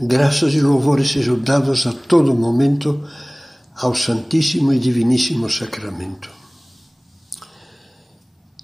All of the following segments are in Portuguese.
Graças e louvores sejam dados a todo momento ao Santíssimo e Diviníssimo Sacramento.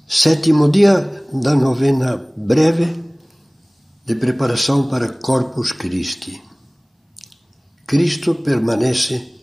Sétimo dia da novena breve de preparação para Corpus Christi. Cristo permanece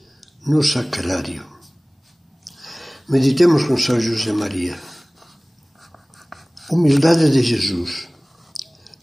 no sacrário. Meditemos com São José Maria. Humildade de Jesus.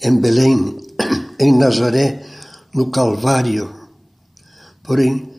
Em Belém, em Nazaré, no Calvário. Porém,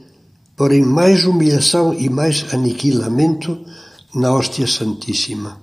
porém mais humilhação e mais aniquilamento na hóstia santíssima,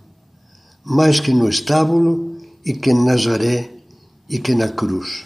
mais que no estábulo e que em Nazaré e que na cruz.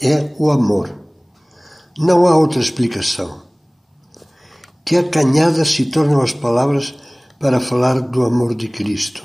É o amor. Não há outra explicação. Que acanhadas se tornam as palavras para falar do amor de Cristo.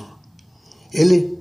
Ele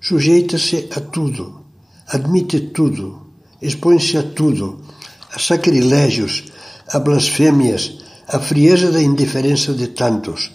sujeita-se a tudo, admite tudo, expõe-se a tudo, a sacrilégios, a blasfêmias, a frieza da indiferença de tantos,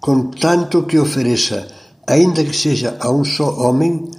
com tanto que ofereça, ainda que seja a um só homem,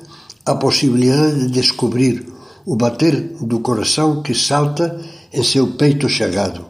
a possibilidade de descobrir o bater do coração que salta em seu peito chagado.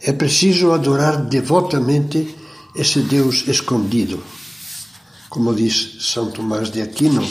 É preciso adorar devotamente esse Deus escondido. Como diz São Tomás de Aquino,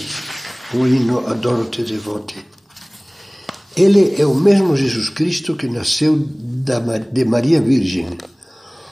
o hino Adoro-te devote. Ele é o mesmo Jesus Cristo que nasceu de Maria Virgem,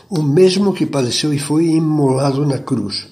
o mesmo que padeceu e foi imolado na cruz,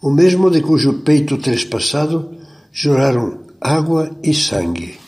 o mesmo de cujo peito trespassado choraram água e sangue.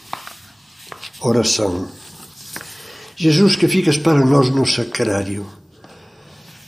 Oração. Jesus que ficas para nós no sacrário,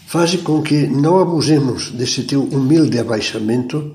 faz com que não abusemos desse teu humilde abaixamento,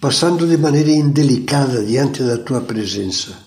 passando de maneira indelicada diante da tua presença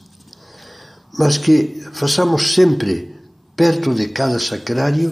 mas que façamos sempre, perto de cada sacrário,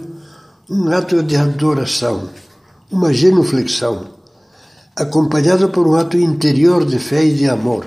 um ato de adoração, uma genuflexão, acompanhado por um ato interior de fé e de amor.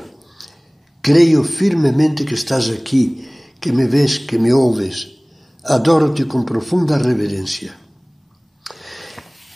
Creio firmemente que estás aqui, que me vês, que me ouves. Adoro-te com profunda reverência.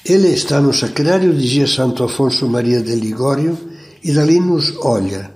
Ele está no sacrário, dizia Santo Afonso Maria de Ligório, e dali nos olha.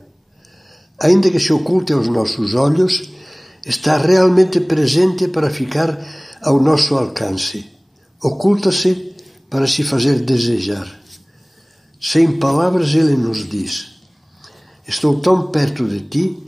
Ainda que se oculte aos nossos olhos, está realmente presente para ficar ao nosso alcance. Oculta-se para se fazer desejar. Sem palavras, ele nos diz: Estou tão perto de ti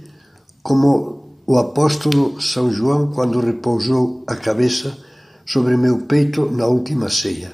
como o apóstolo São João quando repousou a cabeça sobre meu peito na última ceia.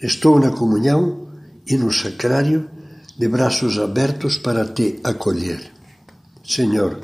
Estou na comunhão e no sacrário de braços abertos para te acolher. Senhor,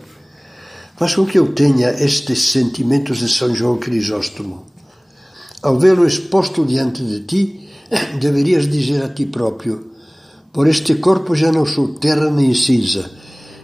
Faz com que eu tenha estes sentimentos de São João Crisóstomo. Ao vê-lo exposto diante de ti, deverias dizer a ti próprio: Por este corpo já não sou terra nem cinza,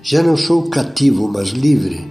já não sou cativo, mas livre.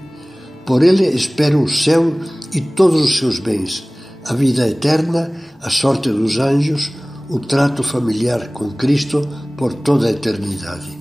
Por ele espero o céu e todos os seus bens, a vida eterna, a sorte dos anjos, o trato familiar com Cristo por toda a eternidade.